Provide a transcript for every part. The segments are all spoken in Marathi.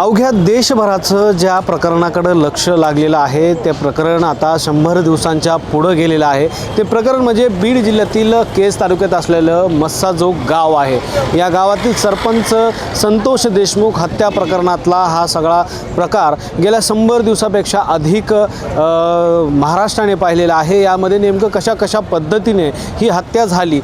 अवघ्या देशभराचं ज्या प्रकरणाकडं लक्ष लागलेलं आहे ते प्रकरण आता शंभर दिवसांच्या पुढं गेलेलं आहे. ते प्रकरण म्हणजे बीड जिल्ह्यातील केस तालुक्यात असलेलं मस्साजोग गाव आहे. या गावातील सरपंच संतोष देशमुख हत्या प्रकरणातला हा सगळा प्रकार गेल्या शंभर दिवसापेक्षा अधिक महाराष्ट्राने पाहिलेला आहे. यामध्ये नेमकं कशा कशा पद्धतीने ही हत्या झाली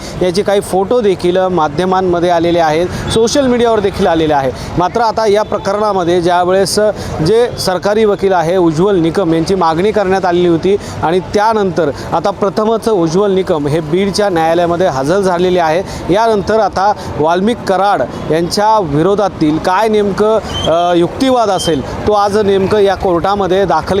याचे काही फोटो देखील माध्यमांमध्ये आलेले आहेत. सोशल मीडियावर देखील आलेले आहे. मात्र आता या प्रकरणामध्ये ज्यावेळेस जे सरकारी वकील आहे उज्ज्वल निकम यांची मागणी करण्यात आलेली होती आणि त्यानंतर आता प्रथमच उज्ज्वल निकम हे बीडच्या न्यायालयामध्ये हजर झालेले आहे. यानंतर आता वाल्मिक कराड यांच्या विरोधातील काय नेमकं युक्तिवाद असेल तो आज नेमकं या कोर्टामध्ये दाखल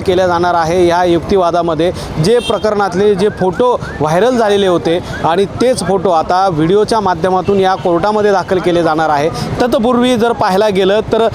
केला जाणार आहे. या युक्तिवादामध्ये जे प्रकरणातले जे फोटो व्हायरल झालेले होते आणि तेच फोटो आता व्हिडिओच्या माध्यमातून या कोर्टामध्ये दाखल केले जाणार आहे. तत्पूर्वी जर पाहायला गेलं तर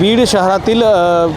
बीड शहरातील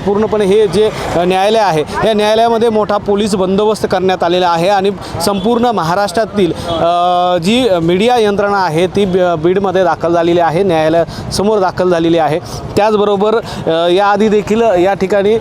पूर्णपणे हे जे न्यायालय आहे या न्यायालयामध्ये मोठा पोलीस बंदोबस्त करण्यात आलेला आहे आणि संपूर्ण महाराष्ट्रातील जी मीडिया यंत्रणा आहे ती बीडमध्ये दाखल झालेली आहे न्यायालयासमोर दाखल झालेली आहे. त्याचबरोबर याआधी देखील या ठिकाणी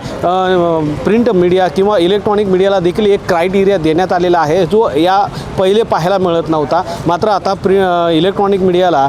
प्रिंट मीडिया किंवा इलेक्ट्रॉनिक मीडियाला देखील एक क्रायटेरिया देण्यात आलेला आहे जो या पहिले पाहायला मिळत नव्हता. मात्र आता प्रि इलेक्ट्रॉनिक मीडियाला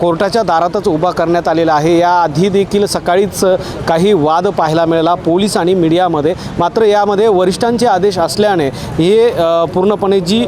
कोर्टाच्या दारातच उभा करण्यात आलेला आहे. याआधी देखील सकाळीच काही वाद पाहायला मिळाला पोलीस आणि मीडियामध्ये. मात्र यामध्ये वरिष्ठांचे आदेश असल्याने हे पूर्णपणे जी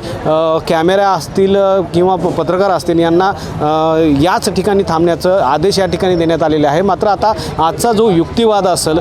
कॅमेरा असतील किंवा प- पत्रकार असतील यांना याच ठिकाणी थांबण्याचं आदेश या ठिकाणी देण्यात आलेले आहे. मात्र आता आजचा जो युक्तिवाद असेल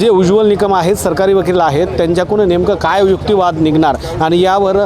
जे उज्ज्वल निकम आहेत सरकारी वकील आहेत त्यांच्याकडून नेमकं काय युक्तिवाद निघणार? आणि यावर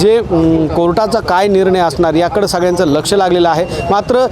जे कोर्टाचा काय निर्णय असणार याकडे सगळ्यांचं लक्ष लागलेलं आहे. मात्र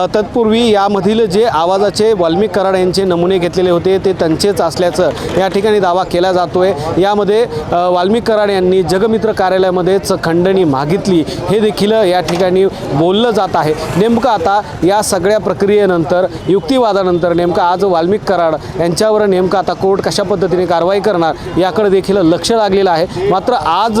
तत्पूर्वी यामधील जे आवाजाचे वाल्मिक कराड यांचे नमुने घेतलेले होते ते त्यांचेच असल्याचं या ठिकाणी दावा केला जातो आहे यामध्ये वाल्मिक कराड यांनी जगमित्र कार्यालयामध्येच खंडणी मागितली. हे देखील या ठिकाणी बोललं जात आहे. नेमकं आता या सगळ्या प्रक्रियेनंतर युक्तिवादानंतर नेमकं आज वाल्मिक कराड यांच्यावर नेमकं आता कोर्ट कशा पद्धतीने कारवाई करणार याकडे देखील लक्ष लागलेलं आहे. मात्र आज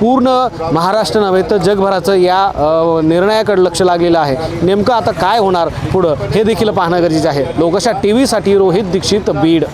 पूर्ण महाराष्ट्र नव्हे तर जगभराचं या निर्णयाकडे लक्ष लागलेलं आहे. नेमकं आता काय होणार पुढं हे देखील पाहणं गरजेचं आहे. लोकशा टी व्हीसाठी रोहित दीक्षित बीड.